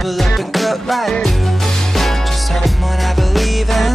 pull up and cut right through. Just someone I believe in.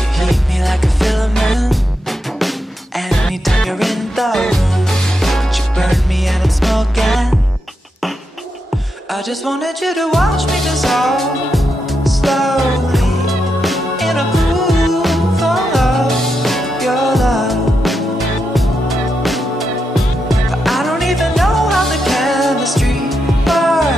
You heat me like a filament. Anytime you're in the room, but you burn me and I'm smoking. I just wanted you to watch me dissolve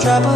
trouble.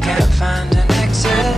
Can't find an exit.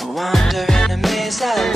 I wander in a maze alone.